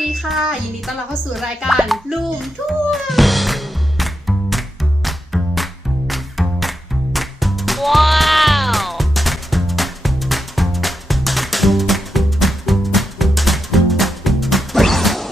ดีค่ะ ยินดีต้อนรับเข้าสู่รายการลูมทั่วว้าว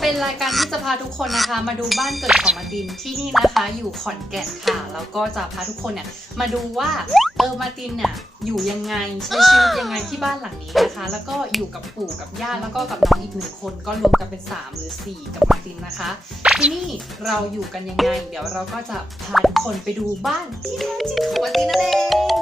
เป็นรายการที่จะ พาทุกคนนะคะมาดูบ้านเกิดของมาตินที่นี่นะคะ อยู่ขอนแก่นค่ะแล้วก็จะพาทุกคนเนี่ยมาดูว่าเออมาตินเนี่ยอยู่ยังไงใช้ชีวิตยังไงที่บ้านหลังนี้นะคะ แล้วก็อยู่กับปู่กับย่าแล้วก็กับน้องอีกหนึ่งคนก็รวมกันเป็น 3 หรือ 4 กับมาตินนะคะ ที่นี่เราอยู่กันยังไง เดี๋ยวเราก็จะพาทุกคนไปดูบ้านที่แท้จริงของมาตินนั่นเอง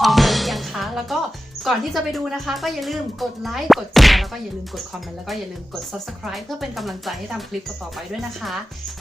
พร้อมกันหรือยังคะแล้วก็ ก่อนที่จะไปดูนะคะ ก็อย่าลืมกดไลค์กดแชร์แล้วก็อย่าลืมกดคอมเมนต์แล้วก็อย่าลืมกด subscribe เพื่อเป็นกำลังใจให้ทำคลิปต่อๆไปด้วยนะคะ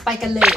ไปกันเลย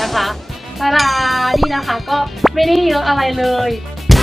นะคะตาดานี่นะคะ ก็ไม่ได้เยอะอะไรเลย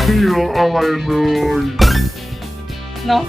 ไม่เยอะอะไรเลยเนาะ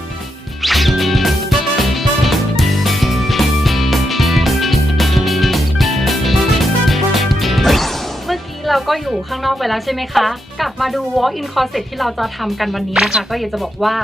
ูข้างนอกไปแล้วใช่ไหมคะ กลับมาดู walk in closet ที่เราจะทำกันวันนี้นะคะ ก็อยากจะบอกว่า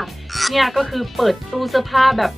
เนี่ยก็คือเปิดตู้เสื้อผ้าแบบ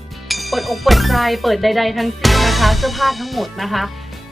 เปิดอกเปิดใจเปิดใด ๆ ทั้งสิ้นนะคะ เสื้อผ้าทั้งหมดนะคะ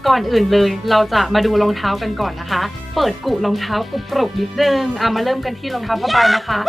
ก่อนอื่นเลยเราจะมาดูรองเท้ากันก่อนนะคะ เปิดกุรองเท้ากรุบกรุบนิดนึงอะมาเริ่มกันที่รองเท้าผ้าใบนะคะ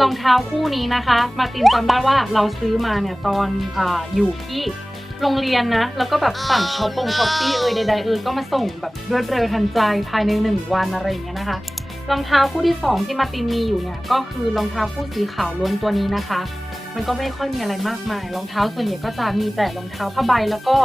รองเท้าคู่นี้นะคะ มาตินจำได้ว่าเราซื้อมาเนี่ยตอนออยู่ที่ โรงเรียนนะ แล้วก็แบบสั่งช็อปปงช็อปปี้เอยใดๆเอยก็มาส่งแบบรวดเร็วทันใจภายในหนึ่งวันอะไรอย่างเงี้ยนะคะรองเท้าคู่ที่สองที่มาตินมีอยู่เนี่ยก็คือรองเท้าคู่สีขาวล้วนตัวนี้นะคะ มันก็ไม่ค่อยมีอะไรมากมาย รองเท้าส่วนใหญ่ก็จะมีแต่รองเท้าผ้าใบแล้วก็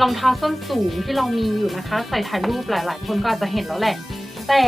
รองเท้าส้นสูงที่เรามีอยู่นะคะ ใส่ถ่ายรูปหลาย ๆ คนก็อาจจะเห็นแล้วแหละ แต่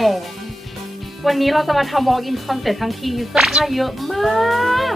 วันนี้เราจะมาทำ walk in concept ทั้งทีเสื้อผ้าเยอะมาก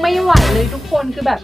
ไม่ไหวเลยทุกคนคือแบบ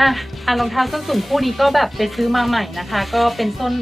อะอะรองเท้าส้นสูงคู่นี้ก็แบบไปซื้อมาใหม่นะคะ ก็เป็นส้น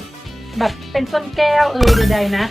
แบบเป็นส้นแก้วเออใดๆนะ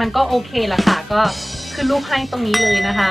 มันก็โอเคละค่ะ ก็คือรูปให้ตรงนี้เลยนะคะ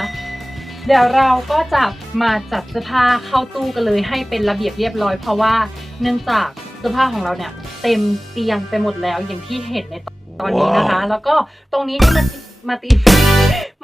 เดี๋ยวเราก็จะมาจัดเสื้อผ้าเข้าตู้กันเลยให้เป็นระเบียบเรียบร้อย เพราะว่าเนื่องจากเสื้อผ้าของเราเนี่ย เต็มเตียงไปหมดแล้วอย่างที่เห็นในตอนนี้นะคะ แล้วก็ตรงนี้ที่มามาติ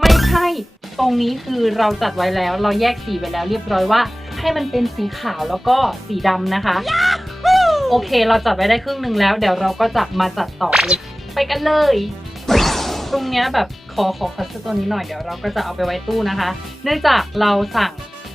ไม่ใช่ตรงนี้คือเราจัดไว้แล้ว เราแยกสีไว้แล้วเรียบร้อยว่า ให้มันเป็นสีขาวแล้วก็สีดำนะคะ โอเคเราจัดไว้ได้ครึ่งหนึ่งแล้ว เดี๋ยวเราก็จะมาจัดต่อเลย ไปกันเลย ตรงเนี้ยแบบขอขอคัสเตอร์ตัวนี้หน่อยเดี๋ยวเราก็จะเอาไปไว้ตู้นะคะ เนื่องจากเราสั่ง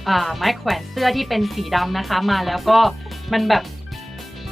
อ่าไม้แขวนเสื้อที่เป็นสีดำนะคะ มาแล้วก็มันแบบ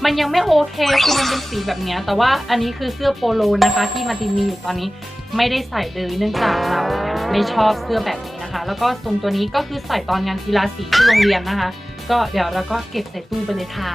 มันยังไม่โอเคคือมันเป็นสีแบบเนี้ยแต่ว่าอันนี้คือเสื้อโปโลนะคะ ที่มาตินมีอยู่ตอนนี้ไม่ได้ใส่เลยเนื่องจากเราเนี่ยไม่ชอบเสื้อแบบนี้ นะคะ แล้วก็ทรงตัวนี้ก็คือใส่ตอนงานกีฬาสีที่โรงเรียนนะคะ ก็เดี๋ยวเราก็เก็บใส่ตู้ไปเลยค่ะ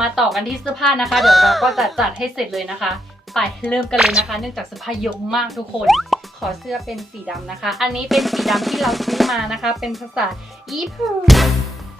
มาต่อกันที่เสื้อผ้านะคะ เดี๋ยวเราก็จะจัดให้เสร็จเลยนะคะ ไปเริ่มกันเลยนะคะ เนื่องจากเสื้อผ้าเยอะมากทุกคน ขอเสื้อเป็นสีดำนะคะ อันนี้เป็นสีดำที่เราซื้อมานะคะ เป็นภาษาญี่ปุ่น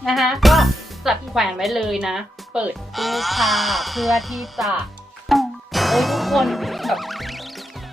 นะคะ ก็จัดแขวนไว้เลยนะ เปิดตู้ผ้าเพื่อที่จะโอ้ยทุกคนแบบ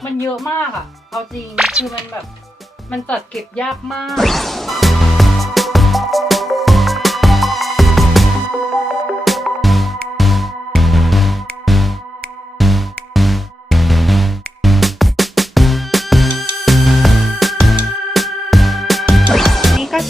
มันเยอะมากอะเอาจริงคือมันแบบมันจัดเก็บยากมาก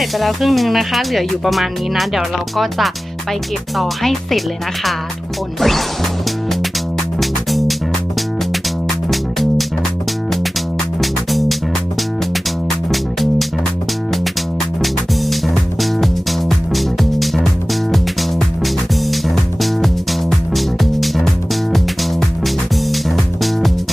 ร็จไปแล้วครึ่งนึงนะคะ เหลืออยู่ประมาณนี้นะ เดี๋ยวเราก็จะไปเก็บต่อให้เสร็จเลยนะคะ ทุกคน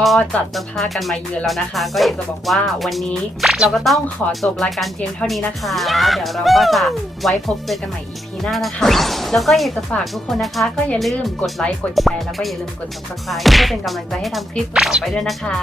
ก็จัดเสื้อผ้ากันมาเยือนแล้วนะคะ ก็อยากจะบอกว่าวันนี้เราก็ต้องขอจบรายการเพียงเท่านี้นะคะ เดี๋ยวเราก็จะไว้พบเจอกันใหม่ EP หน้านะคะ แล้วก็อยากจะฝากทุกคนนะคะ ก็อย่าลืมกดไลค์กดแชร์แล้วก็อย่าลืมกด subscribe เพื่อเป็นกำลังใจให้ทำคลิปต่อไปด้วยนะคะ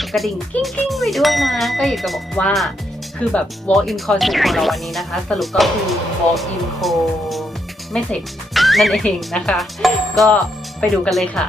กดกระดิ่งกิ้งกิ้งไว้ด้วยนะ ก็อยากจะบอกว่าคือแบบ walk in concert ของเราวันนี้นะคะ สรุปก็คือ walk in co ไม่เสร็จนั่นเองนะคะ ก็ไปดูกันเลยค่ะ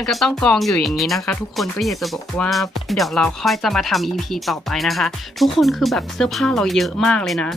มันก็ต้องกองอยู่อย่างนี้นะคะ ทุกคนก็อยากจะบอกว่าเดี๋ยวเราค่อยจะมาทำ EP ต่อไปนะคะ ทุกคนคือแบบเสื้อผ้าเราเยอะมากเลยนะ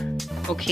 โอเค